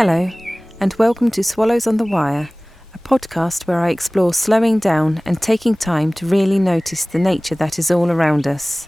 Hello, and welcome to Swallows on the Wire, a podcast where I explore slowing down and taking time to really notice the nature that is all around us.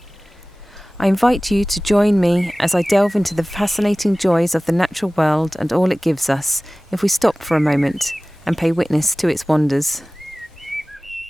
I invite you to join me as I delve into the fascinating joys of the natural world and all it gives us if we stop for a moment and pay witness to its wonders.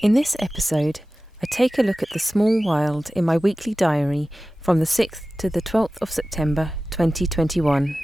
In this episode, I take a look at the small wild in my weekly diary from the 6th to the 12th of September 2021.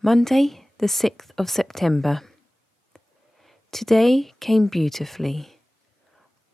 Monday, the 6th of September. Today came beautifully.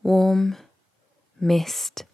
Warm, mist,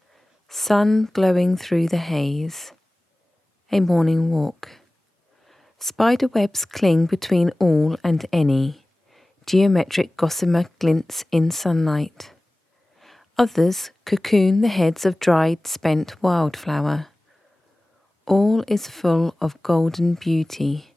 sun glowing through the haze. A morning walk. Spider webs cling between all and any. Geometric gossamer glints in sunlight. Others cocoon the heads of dried, spent wildflower. All is full of golden beauty.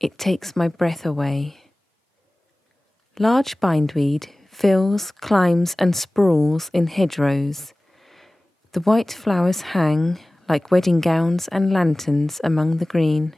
It takes my breath away. Large bindweed fills, climbs, and sprawls in hedgerows. The white flowers hang like wedding gowns and lanterns among the green.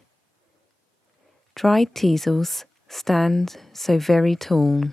Dried teasels stand so very tall.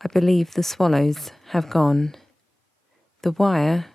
I believe the swallows have gone. The wire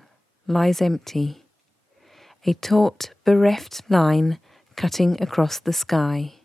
lies empty, a taut, bereft line cutting across the sky.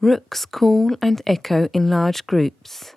Rooks call and echo in large groups.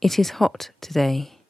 It is hot today.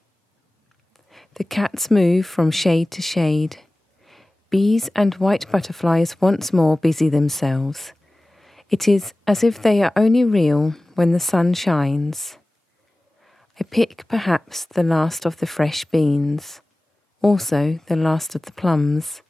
The cats move from shade to shade. Bees and white butterflies once more busy themselves. It is as if they are only real when the sun shines. I pick perhaps the last of the fresh beans, also the last of the plums.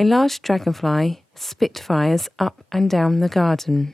A large dragonfly spitfires up and down the garden.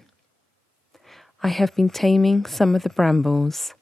I have been taming some of the brambles.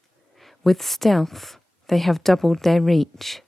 With stealth, they have doubled their reach.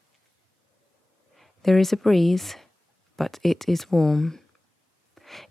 There is a breeze, but it is warm.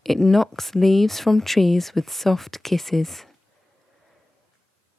It knocks leaves from trees with soft kisses.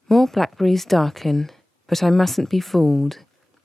More blackberries darken, but I mustn't be fooled.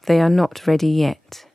They are not ready yet.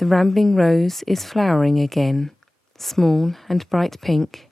The rambling rose is flowering again, small and bright pink.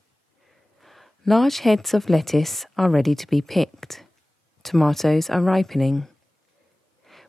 Large heads of lettuce are ready to be picked. Tomatoes are ripening.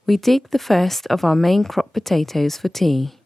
We dig the first of our main crop potatoes for tea.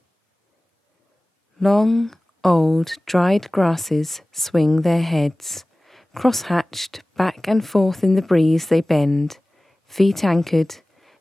Long, old, dried grasses swing their heads. Cross hatched, back and forth in the breeze they bend, feet anchored,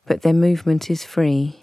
but their movement is free.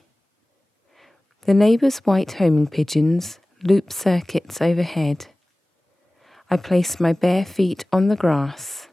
The neighbours' white homing pigeons loop circuits overhead. I place my bare feet on the grass.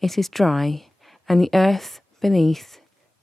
It is dry, and the earth beneath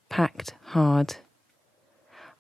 packed hard.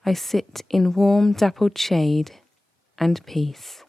I sit in warm, dappled shade and peace.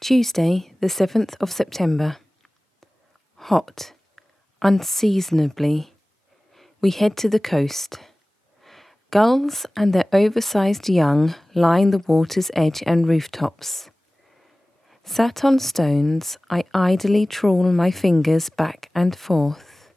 Tuesday, the 7th of September. Hot, unseasonably. We head to the coast. Gulls and their oversized young line the water's edge and rooftops. Sat on stones, I idly trawl my fingers back and forth.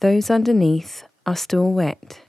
Those underneath are still wet,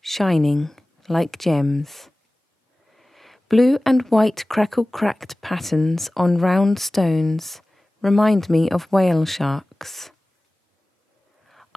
shining like gems. Blue and white crackle cracked patterns on round stones remind me of whale sharks.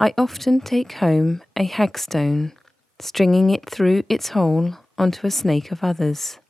I often take home a hagstone stringing it through its hole onto a snake of others.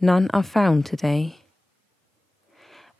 None are found today.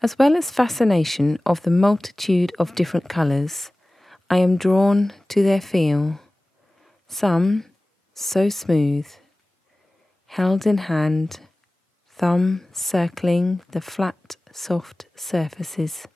As well as fascination of the multitude of different colours, I am drawn to their feel. Some so smooth, held in hand, thumb circling the flat, soft surfaces.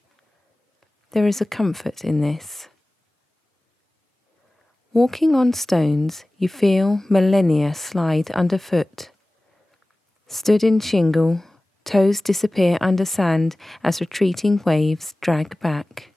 There is a comfort in this. Walking on stones, you feel millennia slide underfoot. Stood in shingle, toes disappear under sand as retreating waves drag back.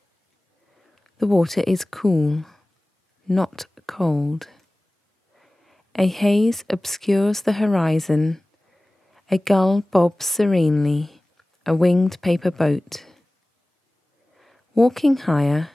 The water is cool, not cold. A haze obscures the horizon. A gull bobs serenely, a winged paper boat. Walking higher,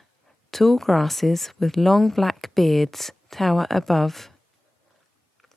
Tall grasses with long black beards tower above.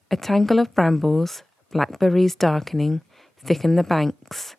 A tangle of brambles, blackberries darkening, thicken the banks.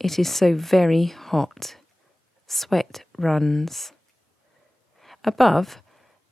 It is so very hot. Sweat runs. Above,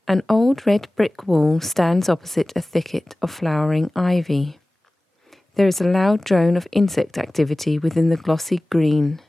an old red brick wall stands opposite a thicket of flowering ivy. There is a loud drone of insect activity within the glossy green.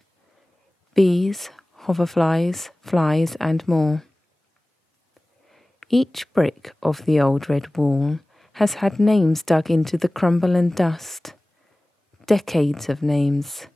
Bees, hoverflies, flies, and more. Each brick of the old red wall has had names dug into the crumble and dust. Decades of names.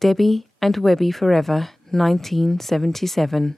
Debbie and Webby Forever, 1977.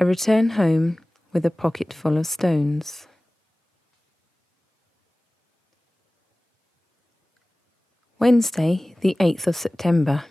I return home with a pocket full of stones. Wednesday, the 8th of September.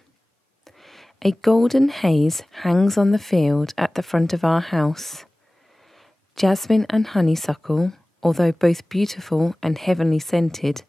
A golden haze hangs on the field at the front of our house. Jasmine and honeysuckle, although both beautiful and heavenly scented,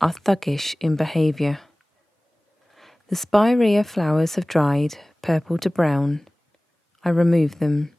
are thuggish in behaviour. The spirea flowers have dried, purple to brown. I remove them.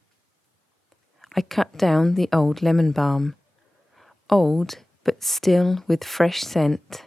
I cut down the old lemon balm, old but still with fresh scent.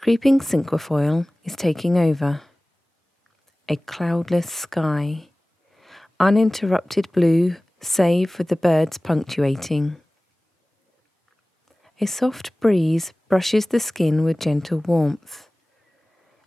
Creeping cinquefoil is taking over. A cloudless sky, uninterrupted blue save for the birds punctuating. A soft breeze brushes the skin with gentle warmth.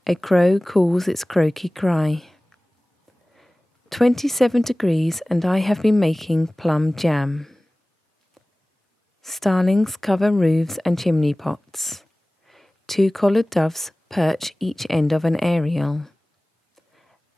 A crow calls its croaky cry. 27 degrees, and I have been making plum jam. Starlings cover roofs and chimney pots. Two collared doves perch each end of an aerial.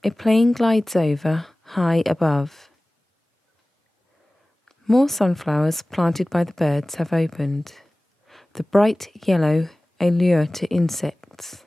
A plane glides over, high above. More sunflowers planted by the birds have opened the bright yellow a lure to insects.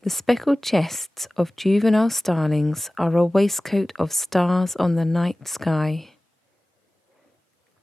The speckled chests of juvenile starlings are a waistcoat of stars on the night sky.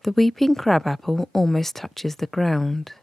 The weeping crabapple almost touches the ground.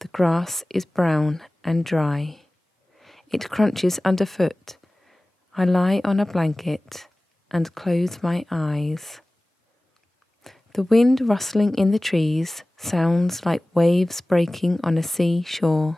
The grass is brown and dry. It crunches underfoot. I lie on a blanket and close my eyes. The wind rustling in the trees sounds like waves breaking on a sea shore.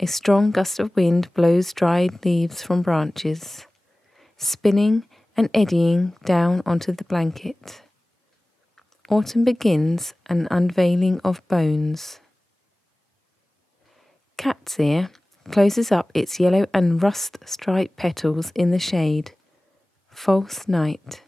A strong gust of wind blows dried leaves from branches, spinning and eddying down onto the blanket. Autumn begins an unveiling of bones. Cat's ear closes up its yellow and rust striped petals in the shade. False night.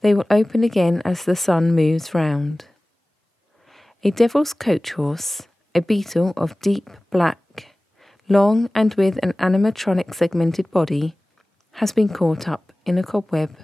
They will open again as the sun moves round. A devil's coach horse, a beetle of deep black, long and with an animatronic segmented body, has been caught up in a cobweb.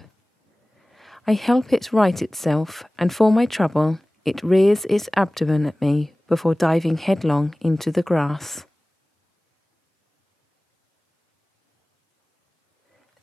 I help it right itself, and for my trouble, it rears its abdomen at me before diving headlong into the grass.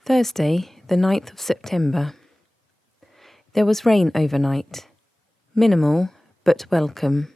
Thursday, the 9th of September. There was rain overnight. Minimal, but welcome.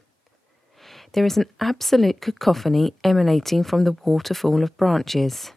There is an absolute cacophony emanating from the waterfall of branches.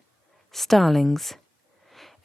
Starlings.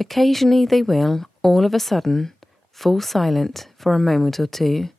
Occasionally they will, all of a sudden, fall silent for a moment or two.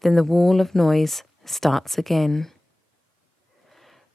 Then the wall of noise starts again.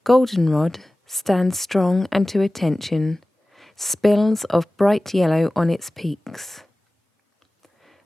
Goldenrod stands strong and to attention, spills of bright yellow on its peaks.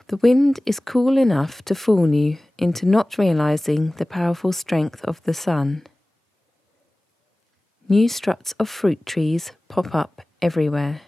The wind is cool enough to fool you into not realizing the powerful strength of the sun. New struts of fruit trees pop up everywhere.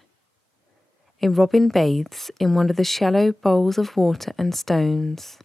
A robin bathes in one of the shallow bowls of water and stones.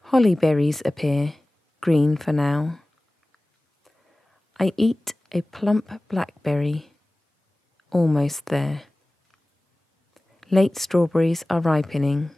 Holly berries appear, green for now. I eat a plump blackberry, almost there. Late strawberries are ripening.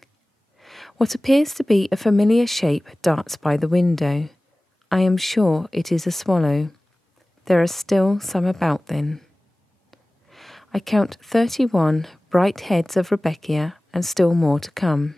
What appears to be a familiar shape darts by the window. I am sure it is a swallow. There are still some about then. I count 31 bright heads of Rudbeckia and still more to come.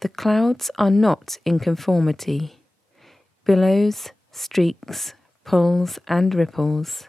The clouds are not in conformity. Billows, streaks, pulls, and ripples.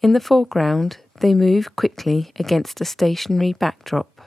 In the foreground, they move quickly against a stationary backdrop.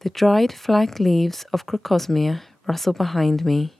The dried flag leaves of crocosmia rustle behind me.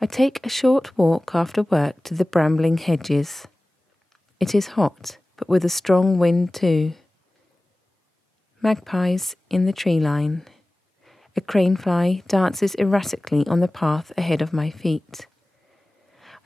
I take a short walk after work to the brambling hedges. It is hot, but with a strong wind too. Magpies in the tree line. A crane fly dances erratically on the path ahead of my feet.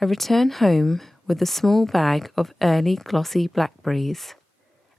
I return home with a small bag of early glossy blackberries,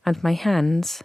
and my hands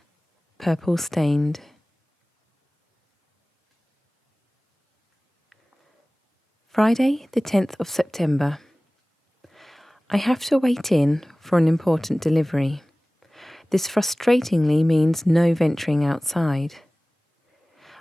purple stained. Friday, the 10th of September. I have to wait in for an important delivery. This frustratingly means no venturing outside.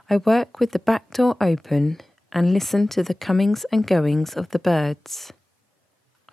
I work with the back door open and listen to the comings and goings of the birds.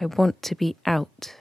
I want to be out.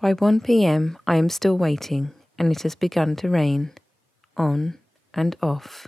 By 1 pm, I am still waiting, and it has begun to rain, on and off.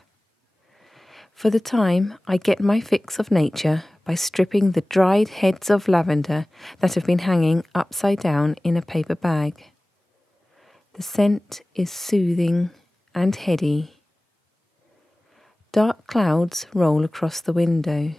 For the time, I get my fix of nature by stripping the dried heads of lavender that have been hanging upside down in a paper bag. The scent is soothing and heady. Dark clouds roll across the window.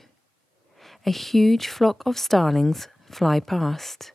A huge flock of starlings fly past.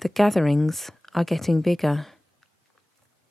The gatherings are getting bigger.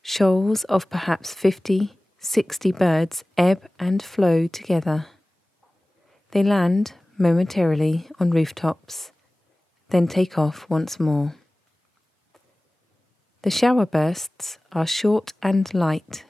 Shoals of perhaps fifty, sixty birds ebb and flow together. They land momentarily on rooftops, then take off once more. The shower bursts are short and light.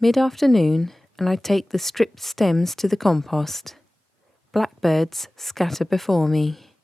Mid afternoon, and I take the stripped stems to the compost. Blackbirds scatter before me.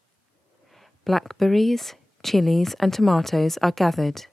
Blackberries, chilies, and tomatoes are gathered.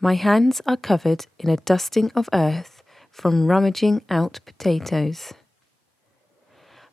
My hands are covered in a dusting of earth from rummaging out potatoes.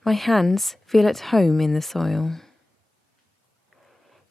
My hands feel at home in the soil.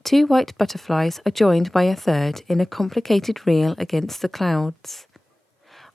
Two white butterflies are joined by a third in a complicated reel against the clouds.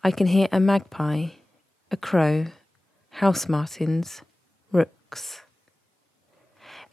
I can hear a magpie, a crow, house martins,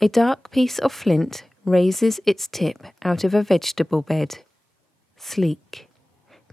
A dark piece of flint raises its tip out of a vegetable bed, sleek,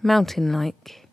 mountain like.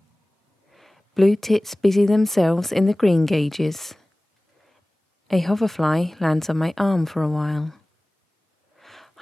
Blue tits busy themselves in the greengages. A hoverfly lands on my arm for a while.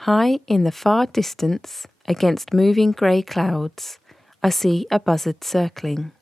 High in the far distance, against moving grey clouds, I see a buzzard circling,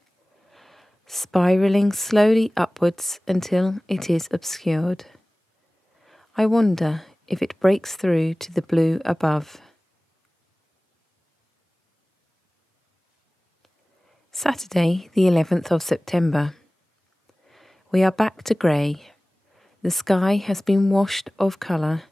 spiralling slowly upwards until it is obscured. I wonder if it breaks through to the blue above. Saturday, the 11th of September. We are back to grey the sky has been washed of colour,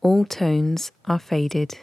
all tones are faded.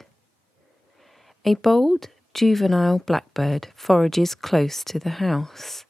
A bold, juvenile blackbird forages close to the house,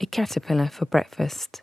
a caterpillar for breakfast.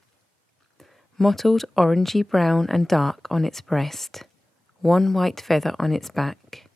Mottled orangey brown and dark on its breast, one white feather on its back.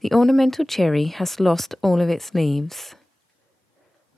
The ornamental cherry has lost all of its leaves.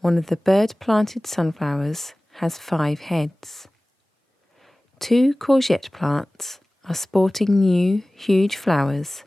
One of the bird planted sunflowers has five heads. Two courgette plants are sporting new, huge flowers,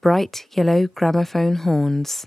bright yellow gramophone horns.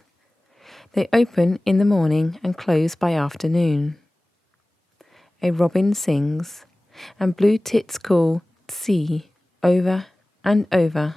They open in the morning and close by afternoon. A robin sings, and blue tits call "see" over and over.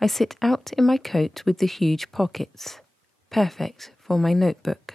I sit out in my coat with the huge pockets, perfect for my notebook.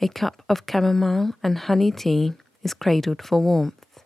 A cup of chamomile and honey tea is cradled for warmth.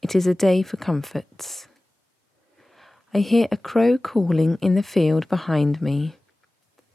It is a day for comforts. I hear a crow calling in the field behind me,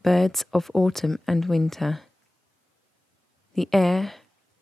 birds of autumn and winter. The air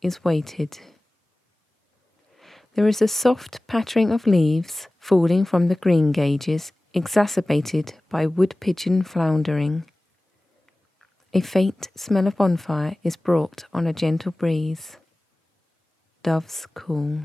is weighted. There is a soft pattering of leaves falling from the greengages, exacerbated by wood pigeon floundering. A faint smell of bonfire is brought on a gentle breeze doves call.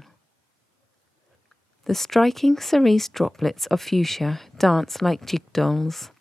The striking cerise droplets of fuchsia dance like jig dolls.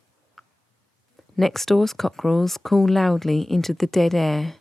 Next door's cockerels call loudly into the dead air.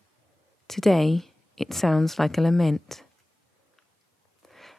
Today it sounds like a lament.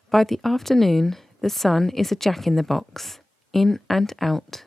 By the afternoon, the sun is a jack in the box, in and out.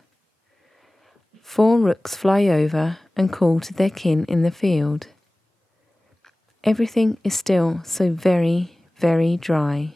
Four rooks fly over and call to their kin in the field. Everything is still so very, very dry.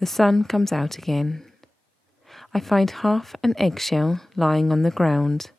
The sun comes out again. I find half an eggshell lying on the ground,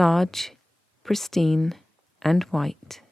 large, pristine, and white.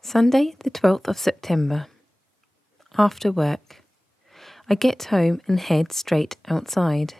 Sunday, the 12th of September. After work, I get home and head straight outside.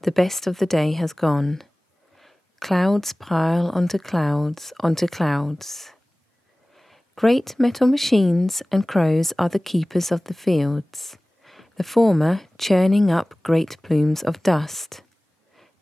The best of the day has gone. Clouds pile onto clouds onto clouds. Great metal machines and crows are the keepers of the fields, the former churning up great plumes of dust,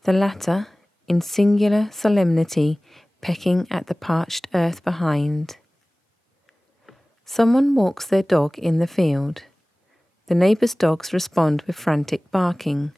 the latter, in singular solemnity, pecking at the parched earth behind. Someone walks their dog in the field. The neighbours' dogs respond with frantic barking.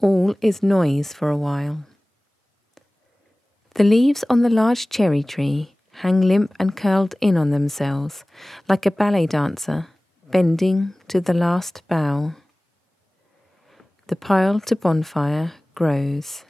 All is noise for a while. The leaves on the large cherry tree hang limp and curled in on themselves, like a ballet dancer bending to the last bough. The pile to bonfire grows.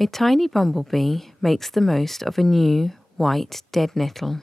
A tiny bumblebee makes the most of a new white dead nettle.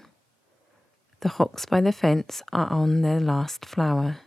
The hawks by the fence are on their last flower.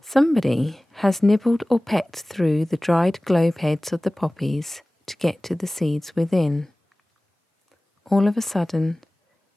Somebody has nibbled or pecked through the dried globe heads of the poppies to get to the seeds within. All of a sudden,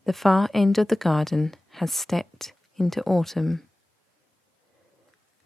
the far end of the garden has stepped into autumn.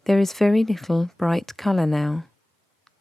There is very little bright colour now,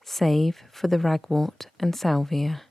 save for the ragwort and salvia.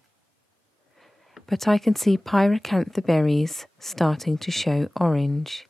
But I can see pyracantha berries starting to show orange.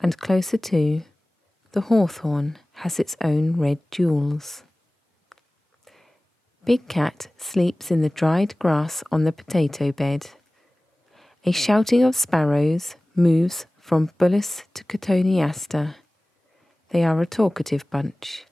And closer to, the hawthorn has its own red jewels. Big Cat sleeps in the dried grass on the potato bed. A shouting of sparrows moves from Bullace to Cotoneaster. They are a talkative bunch.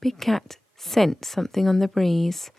Big Cat scent something on the breeze,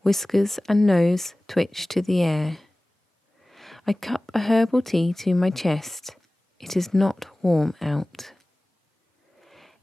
whiskers and nose twitch to the air. I cup a herbal tea to my chest. It is not warm out.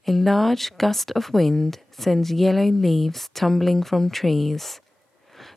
A large gust of wind sends yellow leaves tumbling from trees.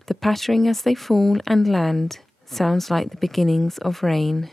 The pattering as they fall and land sounds like the beginnings of rain,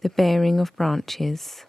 the baring of branches.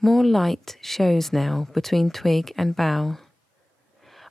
More light shows now between twig and bough.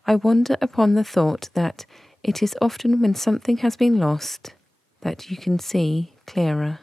I wonder upon the thought that it is often when something has been lost that you can see clearer.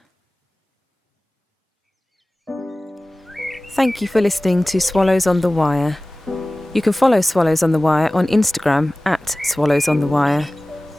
Thank you for listening to Swallows on the Wire. You can follow Swallows on the Wire on Instagram at Swallows on the Wire,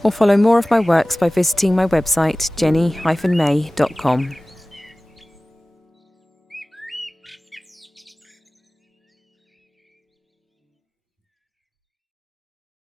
or follow more of my works by visiting my website jenny-may.com.